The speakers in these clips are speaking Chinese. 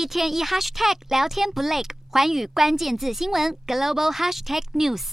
一天一 hashtag 聊天不累，环宇关键字新闻 global hashtag news。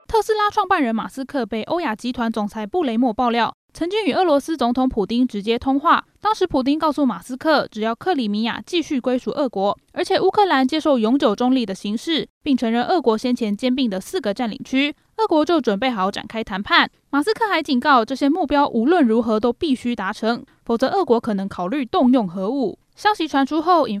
特斯拉创办人马斯克被欧亚集团总裁布雷默爆料，曾经与俄罗斯总统普丁直接通话。当时普丁告诉马斯克，只要克里米亚继续归属俄国，而且乌克兰接受永久中立的形式，并承认俄国先前兼并的四个占领区，俄国就准备好展开谈判。马斯克还警告，这些目标无论如何都必须达成，否则俄国可能考虑动用核武。消息传出后，引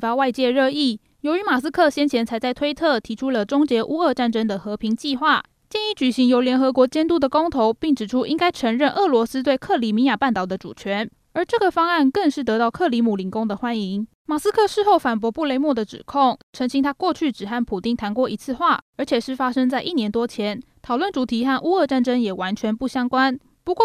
发外界热议。由于马斯克先前才在推特提出了终结乌俄战争的和平计划。建议举行由联合国监督的公投，并指出应该承认俄罗斯对克里米亚半岛的主权，而这个方案更是得到克里姆林宫的欢迎。马斯克事后反驳布雷默的指控，澄清他过去只和普丁谈过一次话，而且是发生在一年多前，讨论主题和乌俄战争也完全不相关。不过，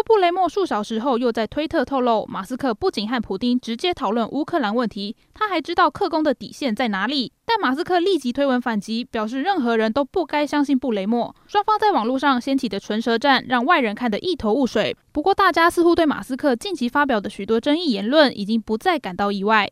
布雷默数小时后又在推特透露，马斯克不仅和普丁直接讨论乌克兰问题，他还知道克工的底线在哪里。但马斯克立即推文反击，表示任何人都不该相信布雷默。双方在网络上掀起的唇舌战，让外人看得一头雾水。不过，大家似乎对马斯克近期发表的许多争议言论已经不再感到意外。